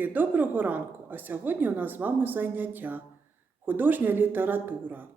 Дітки, доброго ранку! А сьогодні у нас з вами заняття художня література.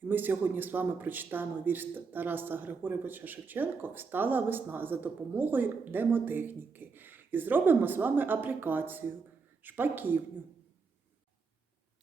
І ми сьогодні з вами прочитаємо вірш Тараса Григоровича Шевченка Встала весна за допомогою демотехніки. І зробимо з вами аплікацію, шпаківню.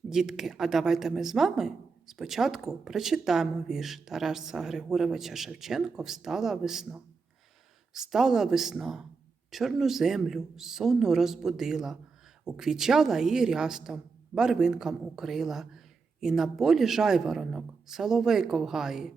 Дітки, а давайте ми з вами спочатку прочитаємо вірш Тараса Григоровича Шевченка Встала весна. Встала весна, чорну землю сонну розбудила, уквічала її рястом, барвинкам укрила, і на полі жайворонок, соловейко вгає,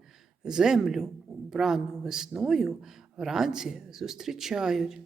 землю, убрану весною, вранці зустрічають.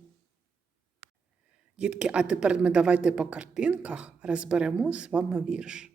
Дітки, а тепер ми давайте по картинках розберемо з вами вірш.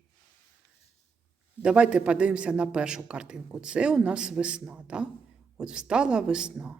Давайте подивимося на першу картинку. Це у нас весна, так? От встала весна.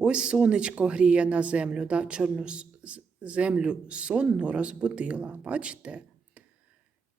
Ось сонечко гріє на землю, да? чорну землю сонну розбудила, бачите?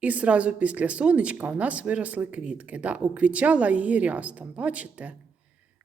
І зразу після сонечка у нас виросли квітки. Да? Уквічала її рястом, бачите?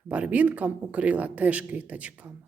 Барвінкам укрила теж квіточками.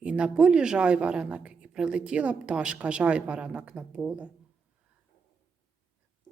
І на полі жайворонок, і прилетіла пташка жайворонок на поле.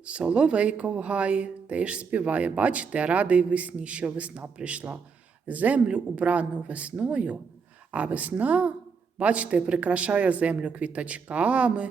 Соловейко в гаї теж співає. Бачите, радий весні, що весна прийшла. Землю убрану весною, а весна, бачите, прикрашає землю квіточками,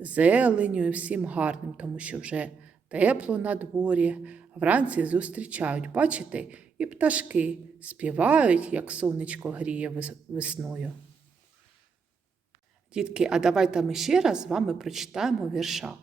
зеленю і всім гарним, тому що вже тепло на дворі, вранці зустрічають, бачите, і пташки співають, як сонечко гріє весною. Дітки, а давайте ми ще раз з вами прочитаємо вірша.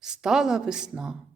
Стала весна,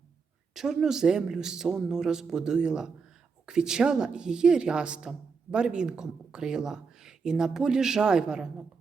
чорну землю сонну розбудила, уквічала її рястом, барвінком укрила, і на полі жайворонок,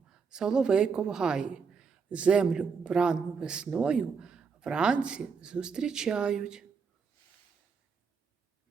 в гаї, землю убрану весною вранці зустрічають.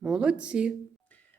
Молодці.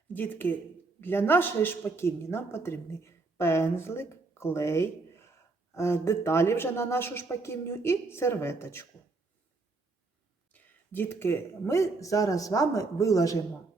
Дітки, для нашої шпаківні нам потрібний пензлик, клей, е, деталі вже на нашу шпаківню і серветочку. Дітки, ми зараз з вами виложимо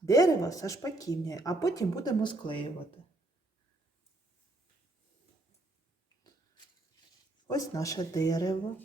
дерево за шпаківнею, а потім будемо склеювати. Ось наше дерево.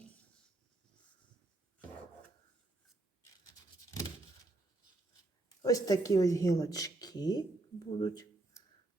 Ось такі ось гілочки будуть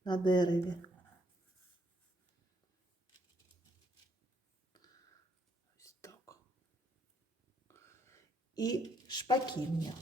на дереві. Ось так. І шпаківня.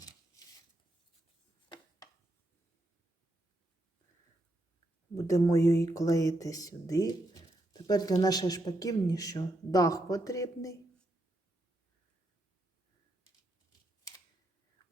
Будемо її клеїти сюди. Тепер для нашої шпаківні що дах потрібний.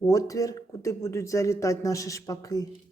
Отвір, куди будуть залітати наші шпаки.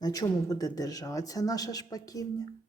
На чому буде держатися наша шпаківня?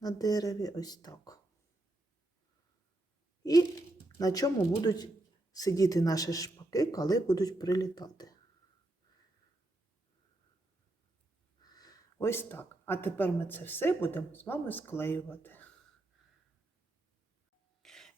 На дереві, ось так. І на чому будуть сидіти наші шпаки, коли будуть прилітати. Ось так. А тепер ми це все будемо з вами склеювати.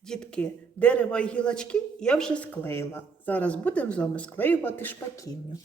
Дітки, дерево і гілочки я вже склеїла. Зараз будемо з вами склеювати шпаківню.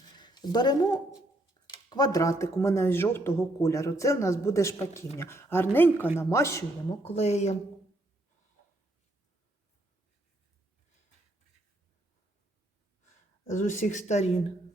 Беремо квадратик, у мене ось жовтого кольору. Це в нас буде шпаківня. Гарненько намащуємо клеєм. З усіх сторін.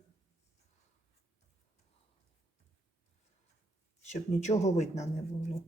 Щоб нічого видно не було.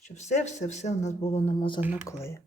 Щоб все-все-все у нас було намазано клеєм.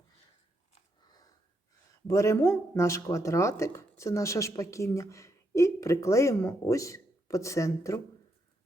Беремо наш квадратик, це наша шпаківня, і приклеїмо ось по центру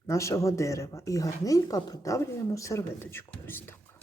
нашого дерева. І гарненько придавлюємо серветочку. Ось так.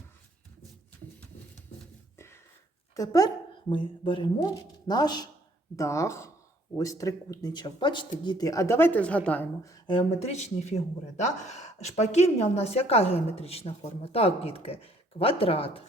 Тепер ми беремо наш дах, ось трикутничок. Бачите, діти, а давайте згадаємо геометричні фігури. Да? Шпаківня у нас яка геометрична форма? Так, дітки, квадрат.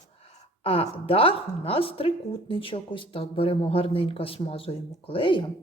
А дах у нас трикутничок. Ось так беремо гарненько, смазуємо клеєм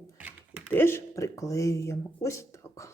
і теж приклеюємо. Ось так.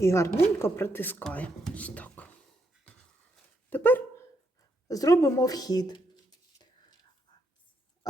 І гарненько притискаємо. Ось так. Тепер зробимо вхід.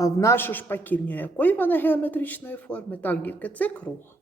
В нашу шпаківню якої вона геометричної форми? Так, дітки, це круг.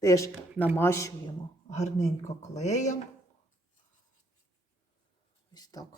теж намащуємо гарненько клеєм. Ось так.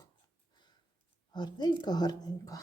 Гарненько, гарненько.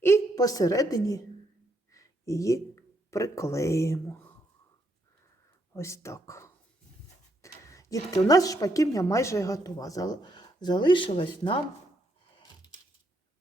І посередині її приклеїмо. Ось так. Дітки, у нас шпаківня майже готова. Зал- Залишилось нам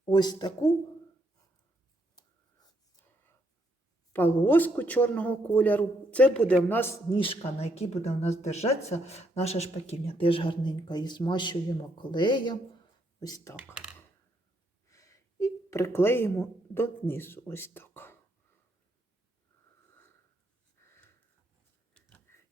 ось таку полоску чорного кольору. Це буде в нас ніжка, на якій буде у нас держатися наша шпаківня. Теж гарненько її змащуємо клеєм. Ось так. І приклеїмо донизу. Ось так.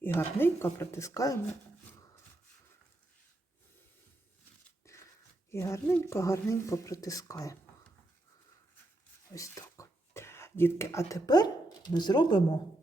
І гарненько притискаємо. І гарненько, гарненько притискаємо. Ось так. Дітки, а тепер ми зробимо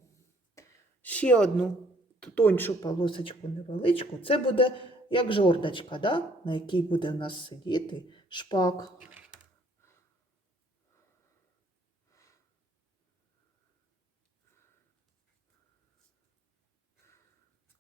ще одну тоншу полосочку невеличку. Це буде як жордочка, да? на якій буде в нас сидіти шпак.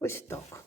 Ось так.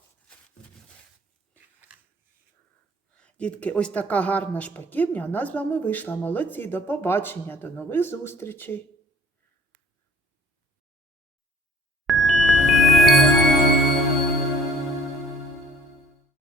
Дітки, ось така гарна шпаківня у нас з вами вийшла. Молодці, до побачення, до нових зустрічей!